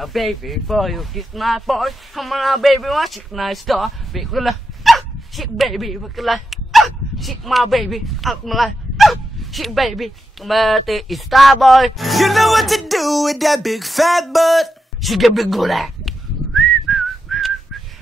A baby for you, kiss my boy. Come on, baby, watch it, nice star. Big like, ah, shit, baby, big like, ah, shit, my baby, up my life. Ah, shit, baby, but it's star boy. You know what to do with that big fat butt. She get big go like,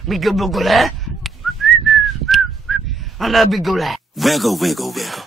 big go go like. Another big go like. Wiggle, wiggle, wiggle.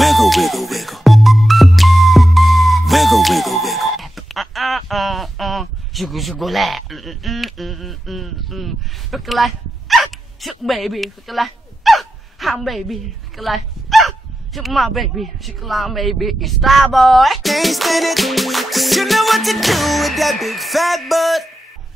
Wiggle, wiggle, wiggle. Wiggle, wiggle, wiggle. Uh, uh, uh, uh. Sugar, sugar, like. Mm, mm, mm, mm, mm, mm. Ah, shit, baby, big like, ah, ham baby, big like. ah, Shit, my baby, shit, like baby, it's star boy. Can't stand it. Cause you know what to do with that big fat butt.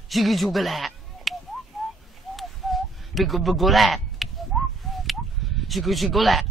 Sugar, sugar, like. Big, big, big, like. Sugar, sugar, like.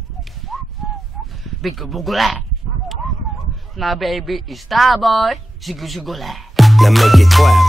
Big, big, big, like. My baby is star boy. Sugar, sugar, like. Now make it clap.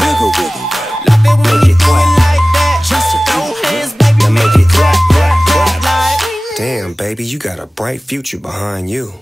Wiggle, wiggle, wiggle. Love it when you do it like that. Just your throw hands, baby. Now make it clap, clap, clap. Like. Damn, baby, you got a bright future behind you.